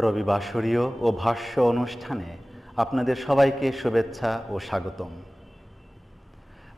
রবিবাসরীয় ও ভাষ্য অনুষ্ঠানে আপনাদের সবাইকে শুভেচ্ছা ও স্বাগতম।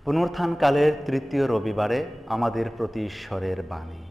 পুনরুত্থানকালের তৃতীয় রবিবারে আমাদের প্রতি ঈশ্বরের বাণী।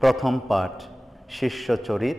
প্রথম পাঠ শিষ্যচরিত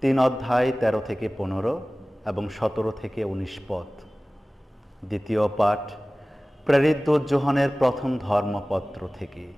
তিন অধ্যায় তেরো থেকে পনেরো এবং সতেরো থেকে উনিশ পদ দ্বিতীয় পাঠ, প্রেরিত জোহনের প্রথম ধর্মপত্র থেকে।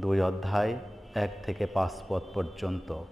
দুই অধ্যায়, এক থেকে পাঁচ পদ পর্যন্ত।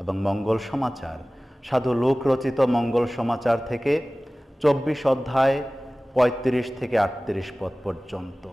এবং মঙ্গল সমাচার। সাধু লোক রচিত মঙ্গল সমাচার থেকে চব্বিশ অধ্যায় পঁয়ত্রিশ থেকে আটত্রিশ পদ পর্যন্ত।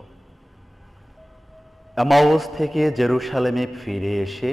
অ্যামাউস থেকে জেরুসালেমে ফিরে এসে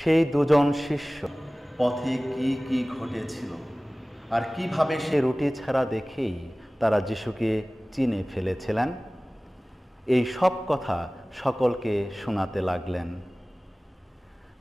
সেই দুজন শিষ্য পথে কি কি ঘটেছিল আর কীভাবে সে রুটি ছাড়া দেখেই তারা যিশুকে চিনে ফেলেছিলেন, এই সব কথা সকলকে শোনাতে লাগলেন।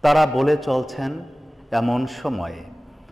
তারা বলে চলছেন এমন সময়ে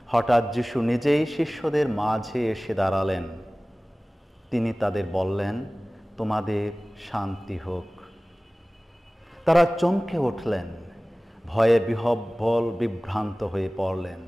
হঠাৎ যিশু নিজেই শিষ্যদের মাঝে এসে দাঁড়ালেন। তিনি তাদের বললেন, তোমাদের শান্তি হোক। তারা চমকে উঠলেন, ভয়ে বিহব্বল বিভ্রান্ত হয়ে পড়লেন।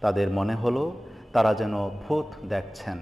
তাদের মনে হলো তারা যেন ভূত দেখছেন।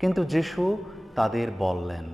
কিন্তু যিশু তাদের বললেন,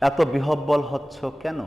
এত বিহব্বল হচ্ছ কেন?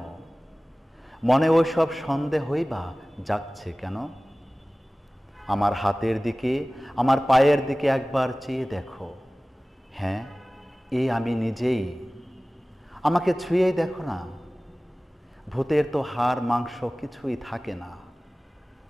মনে ওইসব সন্দেহই বা যাচ্ছে কেন? আমার হাতের দিকে, আমার পায়ের দিকে একবার চেয়ে দেখো। হ্যাঁ এ আমি নিজেই। আমাকে ছুঁয়েই দেখো না। ভূতের তো হাড়, মাংস কিছুই থাকে না।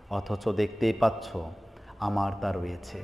অথচ দেখতেই পাচ্ছ, আমার তা রয়েছে।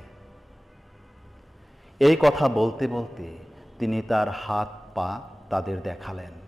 এই কথা বলতে বলতে তিনি তার হাত পা তাদের দেখালেন।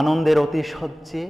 আনন্দের অতিশয্যে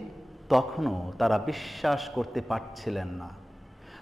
তখনও তারা বিশ্বাস করতে পারছিলেন না।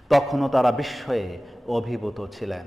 তখনও তারা বিস্ময়ে অভিভূত ছিলেন।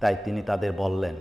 তাই তিনি তাদের বললেন,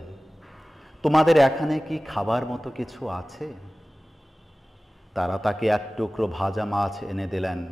তোমাদের এখানে কি খাবার মতো কিছু আছে? তারা তাকে এক টুকরো ভাজা মাছ এনে দিলেন।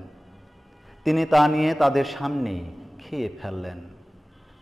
তিনি তা নিয়ে তাদের সামনেই খেয়ে ফেললেন।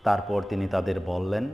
তারপর তিনি তাদের বললেন,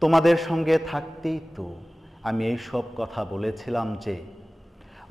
তোমাদের সঙ্গে থাকতেই তো আমি এই সব কথা বলেছিলাম যে,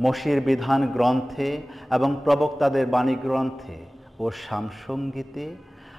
মসির বিধান গ্রন্থে এবং প্রবক্তাদের বাণী গ্রন্থে ও সামসঙ্গীতে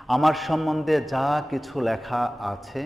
আমার সম্বন্ধে যা কিছু লেখা আছে,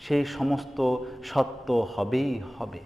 সেই সমস্ত সত্য হবেই হবে।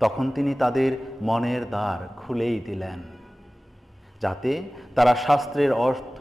তখন তিনি তাদের মনের দ্বার খুলেই দিলেন, যাতে তারা শাস্ত্রের অর্থ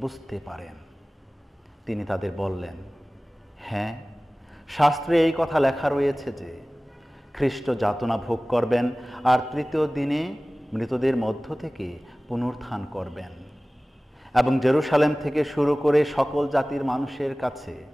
বুঝতে পারেন। তিনি তাদের বললেন হ্যাঁ শাস্ত্রে এই কথা লেখা রয়েছে যে, খ্রিস্ট যাতনা ভোগ করবেন আর তৃতীয় দিনে মৃতদের মধ্য থেকে পুনরুত্থান করবেন। এবং জেরুসালেম থেকে শুরু করে সকল জাতির মানুষের কাছে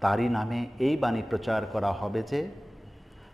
তারই নামে এই বাণী প্রচার করা হবে যে,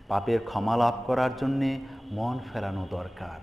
পাপের ক্ষমা লাভ করার জন্যে মন ফেরানো দরকার।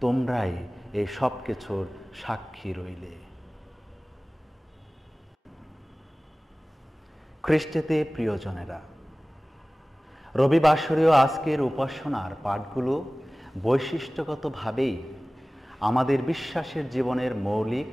তোমরাই এই সব কিছুর সাক্ষী রইলে। খ্রিস্টেতে প্রিয়জনেরা। রবিবাসরীয় আজকের উপাসনার পাঠগুলো বৈশিষ্ট্যগতভাবেই আমাদের বিশ্বাসের জীবনের মৌলিক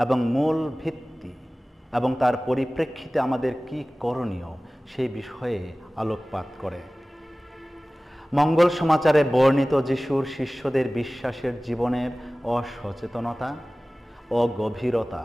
এবং মূল ভিত্তি এবং তার পরিপ্রেক্ষিতে আমাদের কি করণীয় সেই বিষয়ে আলোকপাত করে। মঙ্গল সমাচারে বর্ণিত যিশুর শিষ্যদের বিশ্বাসের জীবনের অসচেতনতা ও গভীরতা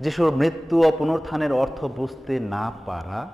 যিশুর মৃত্যু ও পুনরুত্থানের অর্থ বুঝতে না পারা,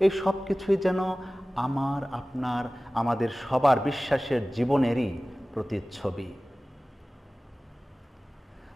এই সব কিছুই যেন আমার, আপনার, আমাদের সবার বিশ্বাসের জীবনেরই প্রতিচ্ছবি।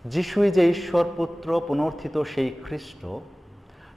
যিশুই যে ঈশ্বর পুত্র পুনর্থিত সেই খ্রিস্ট,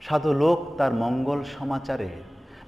সাধু লোক তার মঙ্গল সমাচারে,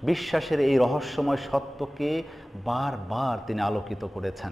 বিশ্বাসের এই রহস্যময় সত্যকে বারবার তিনি আলোকিত করেছেন।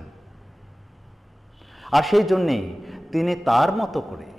আর সেই জন্যেই তিনি তার মতো করে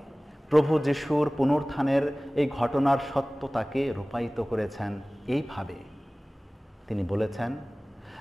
প্রভু যিশুর পুনরুত্থানের এই ঘটনার সত্যতাকে রূপায়িত করেছেন এইভাবে। তিনি বলেছেন,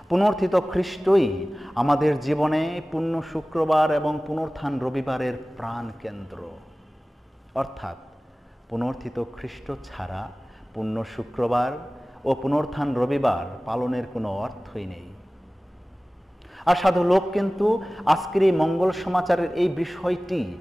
পুনর্থিত খ্রিস্টই আমাদের জীবনে পূর্ণ শুক্রবার এবং পুনর্থান রবিবারের প্রাণ কেন্দ্র। অর্থাৎ পুনর্থিত খ্রিস্ট ছাড়া পূর্ণ শুক্রবার ও পুনর্থান রবিবার পালনের কোনো অর্থই নেই। আর সাধু লোক কিন্তু আজকের এই মঙ্গল সমাচারের এই বিষয়টি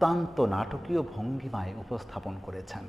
অত্যন্ত নাটকীয় ভঙ্গিমায় উপস্থাপন করেছেন।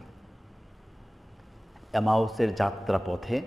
অ্যামাউসের যাত্রা পথে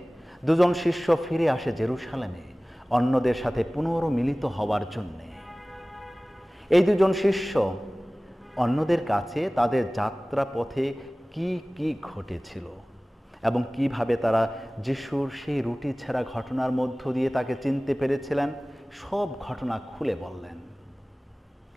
দুজন শিষ্য ফিরে আসে জেরুসালেমে, অন্যদের সাথে পুনর্মিলিত হওয়ার জন্যে। এই দুজন শিষ্য অন্যদের কাছে তাদের যাত্রা পথে কি কি ঘটেছিল এবং কীভাবে তারা যিশুর সেই রুটি ছেঁড়া ঘটনার মধ্য দিয়ে তাকে চিনতে পেরেছিলেন, সব ঘটনা খুলে বললেন।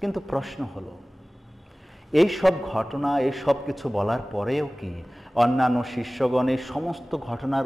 কিন্তু প্রশ্ন হলো এই সব ঘটনা, এই সব কিছু বলার পরেও কি অন্যান্য শিষ্যগণ এই সমস্ত ঘটনার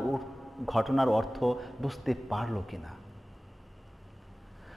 ঘটনার অর্থ বুঝতে পারল কিনা?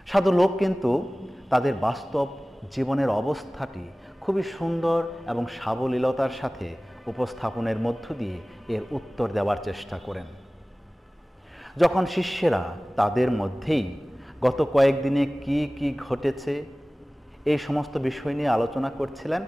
সাধু লোক কিন্তু তাদের বাস্তব জীবনের অবস্থাটি খুবই সুন্দর এবং সাবলীলতার সাথে উপস্থাপনের মধ্য দিয়ে এর উত্তর দেওয়ার চেষ্টা করেন। যখন শিষ্যেরা তাদের মধ্যেই গত কয়েকদিনে কি কি ঘটেছে এই সমস্ত বিষয় নিয়ে আলোচনা করছিলেন।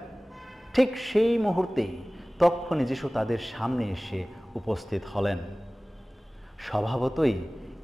ঠিক সেই মুহূর্তেই তখনই যিশু তাদের সামনে এসে উপস্থিত হলেন। স্বভাবতই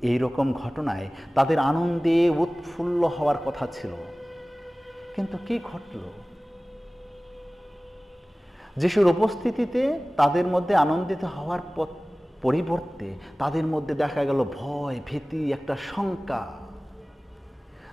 এই রকম ঘটনায় তাদের আনন্দে উৎফুল্ল হওয়ার কথা ছিল। কিন্তু কি ঘটল? যিশুর উপস্থিতিতে তাদের মধ্যে আনন্দিত হওয়ার পরিবর্তে তাদের মধ্যে দেখা গেল ভয়, ভীতি, একটা শঙ্কা।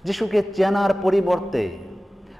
যিশুকে চেনার পরিবর্তে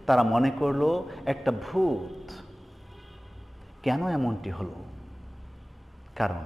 তারা মনে করল, একটা ভূত। কেন এমনটি হলো? কারণ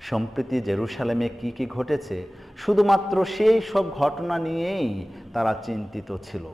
সম্প্রতি জেরুসালেমে কি কি ঘটেছে, শুধুমাত্র সেই সব ঘটনা নিয়েই তারা চিন্তিত ছিল।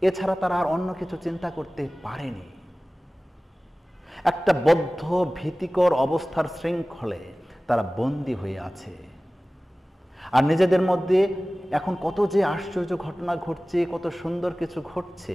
এছাড়া তারা আর অন্য কিছু চিন্তা করতে পারেনি। একটা বদ্ধ ভীতিকর অবস্থার শৃঙ্খলে তারা বন্দী হয়ে আছে। আর নিজেদের মধ্যে এখন কত যে আশ্চর্য ঘটনা ঘটছে, কত সুন্দর কিছু ঘটছে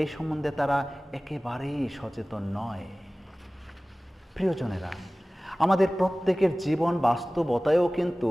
এই সম্বন্ধে তারা একেবারেই সচেতন নয়। প্রিয়জনেরা, আমাদের প্রত্যেকের জীবন বাস্তবতায়ও কিন্তু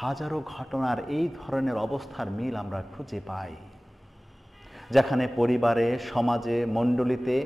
হাজারো ঘটনার এই ধরনের অবস্থার মিল আমরা খুঁজে পাই, যেখানে পরিবারে, সমাজে, মণ্ডলীতে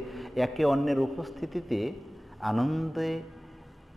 একে অন্যের উপস্থিতিতে আনন্দে,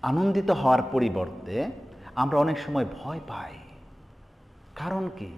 আনন্দিত হওয়ার পরিবর্তে আমরা অনেক সময় ভয় পাই। কারণ কি?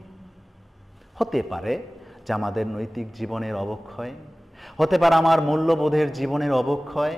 হতে পারে যে আমাদের নৈতিক জীবনের অবক্ষয়, হতে পারে আমার মূল্যবোধের জীবনের অবক্ষয়,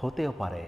হতেও পারে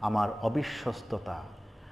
আমার অবিশ্বস্ততা,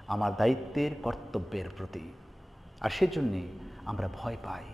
আমার দায়িত্বের কর্তব্যের প্রতি। আর সেজন্যেই আমরা ভয় পাই।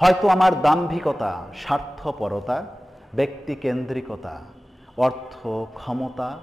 হয়তো আমার দাম্ভিকতা, স্বার্থপরতা, ব্যক্তিকেন্দ্রিকতা অর্থ ক্ষমতা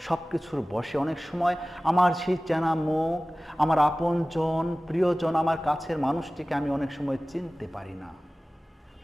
সব কিছুর বসে। অনেক সময় আমার সেই চেনা মুখ, আমার আপনজন প্রিয়জন আমার কাছের মানুষটিকে আমি অনেক সময় চিনতে পারি না।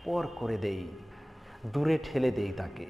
পর করে দেই, দূরে ঠেলে দেই তাকে।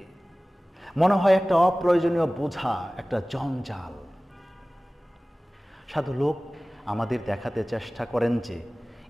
মনে হয় একটা অপ্রয়োজনীয় বোঝা, একটা জঞ্জাল। সাধু লোক আমাদের দেখাতে চেষ্টা করেন যে,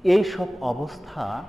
এই সব অবস্থা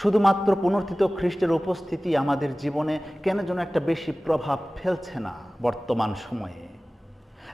শুধুমাত্র পুনর্থিত খ্রিস্টের উপস্থিতি আমাদের জীবনে কেন যেন একটা বেশি প্রভাব ফেলছে না বর্তমান সময়ে?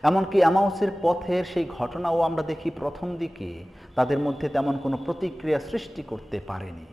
এমনকি অ্যামাউসের পথের সেই ঘটনাও আমরা দেখি প্রথম দিকে, তাদের মধ্যে তেমন কোনো প্রতিক্রিয়া সৃষ্টি করতে পারেনি।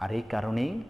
আর এই কারণেই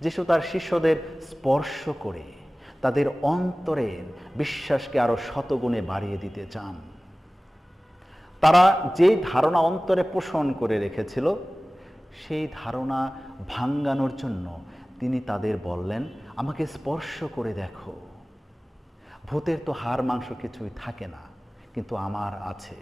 যিশু তার শিষ্যদের স্পর্শ করে তাদের অন্তরের বিশ্বাসকে আরও শতগুণে বাড়িয়ে দিতে চান। তারা যেই ধারণা অন্তরে পোষণ করে রেখেছিল সেই ধারণা ভাঙ্গানোর জন্য তিনি তাদের বললেন, আমাকে স্পর্শ করে দেখো। ভূতের তো হাড় মাংস কিছুই থাকে না, কিন্তু আমার আছে।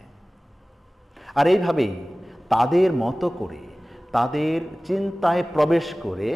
আর এইভাবেই তাদের মতো করে, তাদের চিন্তায় প্রবেশ করে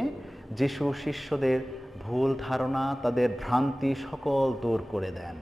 যিশু শিষ্যদের ভুল ধারণা, তাদের ভ্রান্তি সকল দূর করে দেন।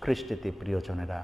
খ্রিস্টিতে প্রিয়জনেরা,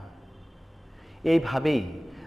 এইভাবেই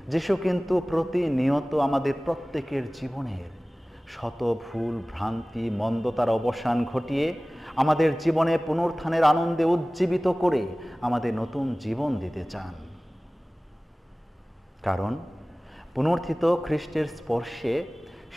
যিশু কিন্তু প্রতিনিয়ত আমাদের প্রত্যেকের জীবনের শত ভুল, ভ্রান্তি, মন্দতার অবসান ঘটিয়ে আমাদের জীবনে পুনরুত্থানের আনন্দে উজ্জীবিত করে আমাদের নতুন জীবন দিতে চান। কারণ পুনর্থিত খ্রিস্টের স্পর্শে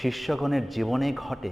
শিষ্যগণের জীবনে ঘটে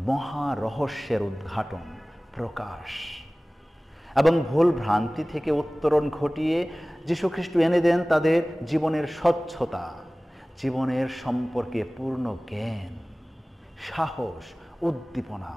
মহা রহস্যের উদ্ঘাটন, প্রকাশ। এবং ভুল ভ্রান্তি থেকে উত্তরণ ঘটিয়ে যীশুখ্রিস্ট এনে দেন তাদের জীবনের স্বচ্ছতা, জীবনের সম্পর্কে পূর্ণ জ্ঞান, সাহস, উদ্দীপনা,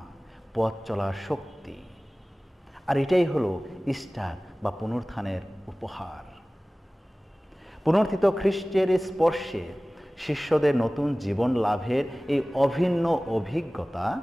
পথ চলার শক্তি। আর এটাই হলো ইস্টার বা পুনর্থানের উপহার। পুনর্থিত খ্রিস্টের স্পর্শে শিষ্যদের নতুন জীবন লাভের এই অভিন্ন অভিজ্ঞতা,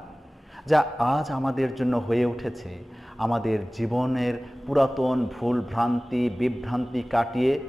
যা আজ আমাদের জন্য হয়ে উঠেছে আমাদের জীবনের পুরাতন ভুল ভ্রান্তি, বিভ্রান্তি কাটিয়ে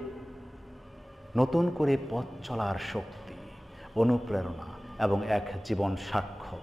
নতুন করে পথ চলার শক্তি, অনুপ্রেরণা এবং এক জীবন সাক্ষ্য।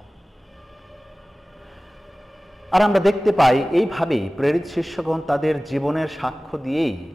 আর আমরা দেখতে পাই, এইভাবেই প্রেরিত শিষ্যগণ তাদের জীবনের সাক্ষ্য দিয়েই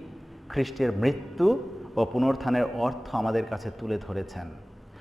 খ্রিস্টের মৃত্যু ও পুনর্থানের অর্থ আমাদের কাছে তুলে ধরেছেন।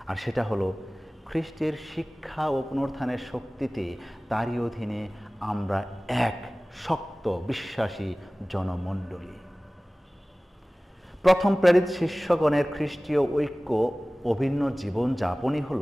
আর সেটা হলো, খ্রিস্টের শিক্ষা ও পুনর্থানের শক্তিতে তারই অধীনে আমরা এক বিশ্বাসী জনমণ্ডলী। প্রথম প্রেরিত শিষ্যগণের খ্রিস্টীয় ঐক্য অভিন্ন জীবন যাপনই হল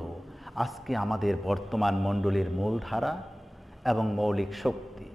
আজকে আমাদের বর্তমান মণ্ডলীর মূলধারা এবং মৌলিক শক্তি।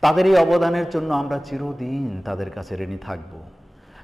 তাদের এই অবদানের জন্য আমরা চিরদিন তাদের কাছে ঋণী থাকব।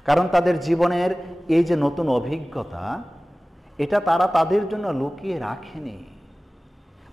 কারণ তাদের জীবনের এই যে নতুন অভিজ্ঞতা, এটা তারা তাদের জন্য লুকিয়ে রাখেনি।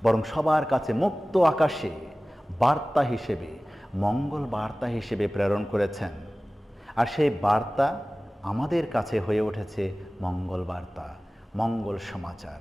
বরং সবার কাছে মুক্ত আকাশে বার্তা হিসেবে, মঙ্গল বার্তা হিসেবে প্রেরণ করেছেন। আর সেই বার্তা আমাদের কাছে হয়ে উঠেছে মঙ্গল বার্তা, মঙ্গল সমাচার।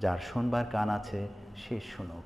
যার শুনবার কান আছে, সে শুনুক।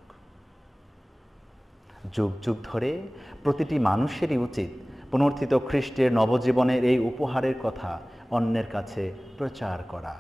যুগ যুগ ধরে প্রতিটি মানুষেরই উচিত পুনর্থিত খ্রিস্টের নবজীবনের এই উপহারের কথা অন্যের কাছে প্রচার করা।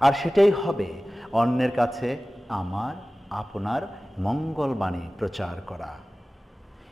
আর সেটাই হবে অন্যের কাছে আমার আপনার মঙ্গলবাণী প্রচার করা।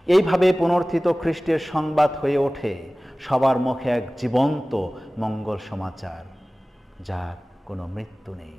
এইভাবে পুনর্থিত খ্রিস্টের সংবাদ হয়ে ওঠে সবার মুখে এক জীবন্ত মঙ্গল সমাচার, যার কোনো মৃত্যু নেই।